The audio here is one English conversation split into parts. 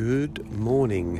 Good morning,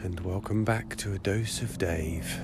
and welcome back to a dose of Dave.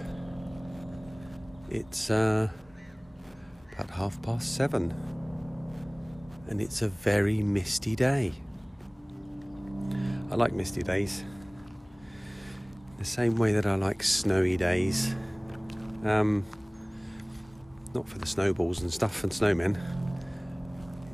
It's uh, about half past seven, and it's a very misty day. I like misty days, the same way that I like snowy days. Um, not for the snowballs and stuff and snowmen.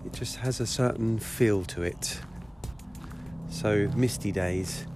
It just has a certain feel to it. So, misty days,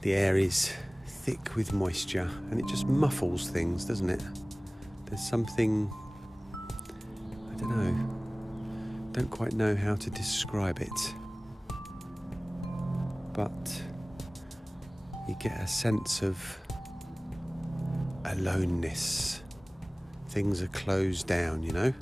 the air is thick with moisture and it just muffles things, doesn't it? There's something, I don't know, don't quite know how to describe it, but you get a sense of aloneness. Things are closed down, you know?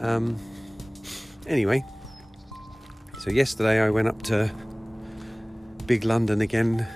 Um, anyway, so yesterday I went up to Big London again.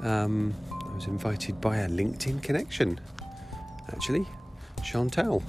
Um, I was invited by a LinkedIn connection, actually, Chantal,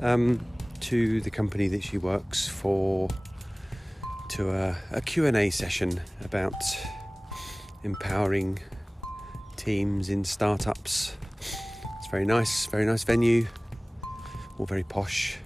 um, to the company that she works for, to a, a Q&A session about empowering teams in startups. It's very nice, very nice venue, all very posh.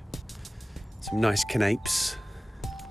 Some nice canapes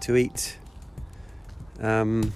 to eat. Um,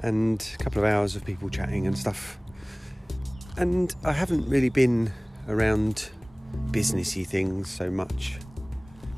and a couple of hours of people chatting and stuff. And I haven't really been around businessy things so much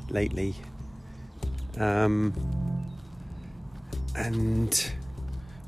lately. Um, and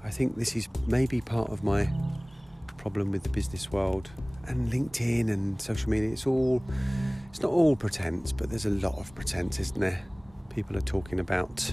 I think this is maybe part of my problem with the business world and LinkedIn and social media. It's all, it's not all pretense, but there's a lot of pretense, isn't there? People are talking about.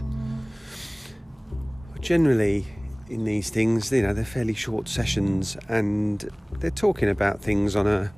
Generally, in these things, you know, they're fairly short sessions, and they're talking about things on a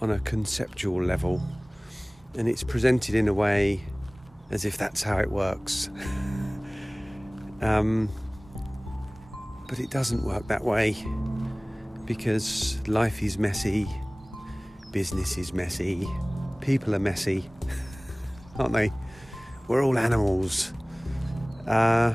on a conceptual level, and it's presented in a way as if that's how it works. um, but it doesn't work that way because life is messy, business is messy, people are messy, aren't they? We're all animals. Uh,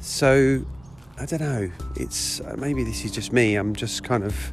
so, I don't know. It's uh, maybe this is just me. I'm just kind of.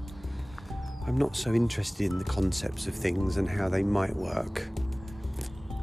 I'm not so interested in the concepts of things and how they might work.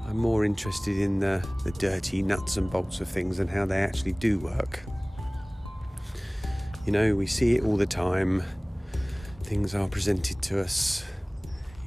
I'm more interested in the, the dirty nuts and bolts of things and how they actually do work. You know, we see it all the time. Things are presented to us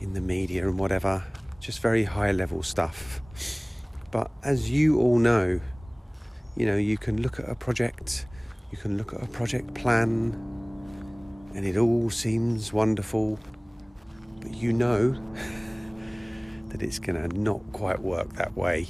in the media and whatever, just very high level stuff. But as you all know, you know, you can look at a project, you can look at a project plan, and it all seems wonderful, but you know that it's going to not quite work that way,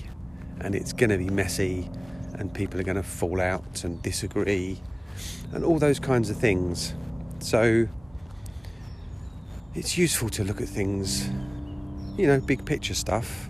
and it's going to be messy, and people are going to fall out and disagree, and all those kinds of things. So it's useful to look at things, you know, big picture stuff,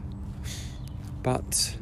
but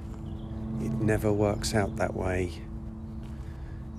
it never works out that way.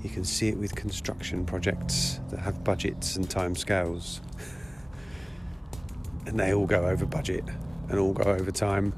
You can see it with construction projects that have budgets and timescales. and they all go over budget and all go over time.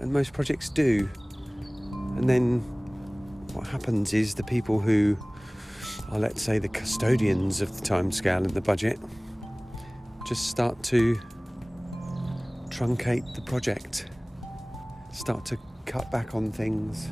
And most projects do. And then what happens is the people who are, let's say, the custodians of the timescale and the budget just start to truncate the project, start to cut back on things,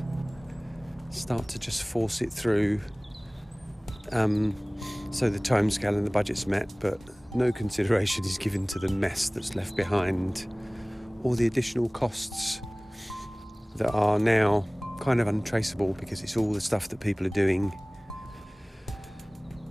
start to just force it through. Um, so the timescale and the budget's met, but no consideration is given to the mess that's left behind. Or the additional costs that are now kind of untraceable because it's all the stuff that people are doing,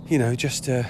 you know, just to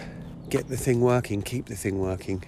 get the thing working, keep the thing working,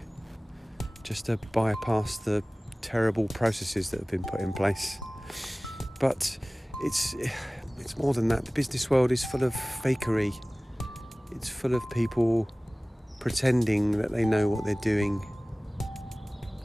just to bypass the terrible processes that have been put in place. But it's it's more than that. The business world is full of fakery. It's full of people pretending that they know what they're doing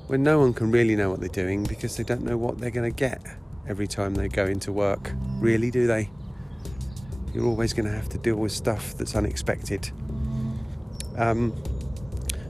when no one can really know what they're doing because they don't know what they're going to get every time they go into work. Really, do they? You're always going to have to deal with stuff that's unexpected. Um,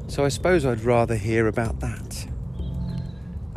so I suppose I'd rather hear about that.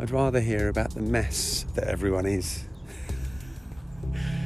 I'd rather hear about the mess that everyone is.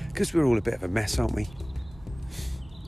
because we're all a bit of a mess, aren't we?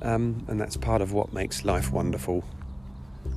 Um, and that's part of what makes life wonderful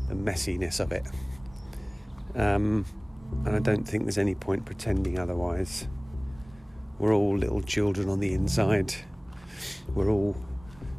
the messiness of it. Um, and I don't think there's any point pretending otherwise. We're all little children on the inside. We're all,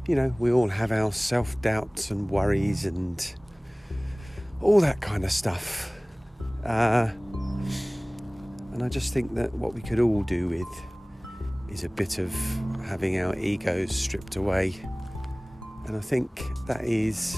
you know, we all have our self doubts and worries and all that kind of stuff. Uh, and I just think that what we could all do with is a bit of having our egos stripped away. And I think that is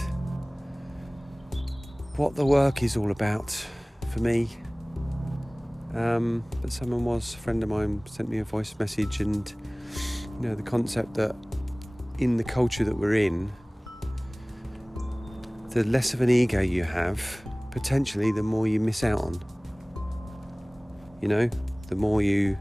what the work is all about for me. Um, but someone was, a friend of mine sent me a voice message, and you know, the concept that in the culture that we're in, the less of an ego you have, potentially the more you miss out on. You know, the more you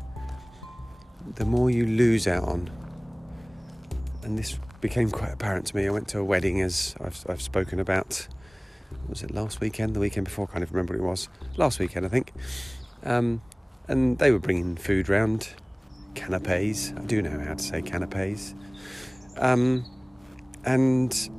the more you lose out on. And this became quite apparent to me. I went to a wedding as I've, I've spoken about. Was it last weekend? The weekend before? I can't even remember what it was. Last weekend, I think. Um, and they were bringing food round, canapes. I do know how to say canapes. Um, and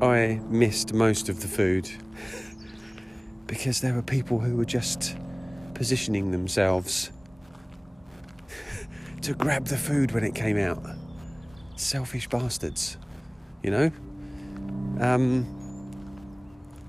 I missed most of the food because there were people who were just positioning themselves to grab the food when it came out. Selfish bastards, you know? Um,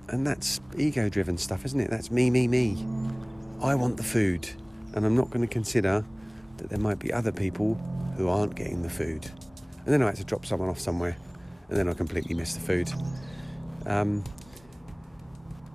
and that's ego driven stuff, isn't it? That's me, me, me. I want the food, and I'm not going to consider that there might be other people who aren't getting the food. And then I had to drop someone off somewhere, and then I completely missed the food. Um,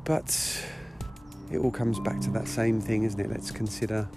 but it all comes back to that same thing, isn't it? Let's consider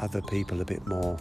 other people a bit more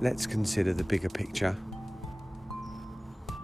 let's consider the bigger picture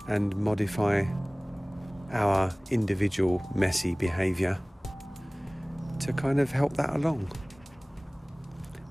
and modify our individual messy behaviour to kind of help that along.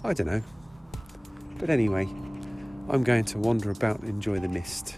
I don't know. But anyway, I'm going to wander about and enjoy the mist.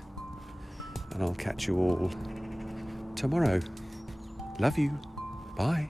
And I'll catch you all tomorrow. Love you. Bye.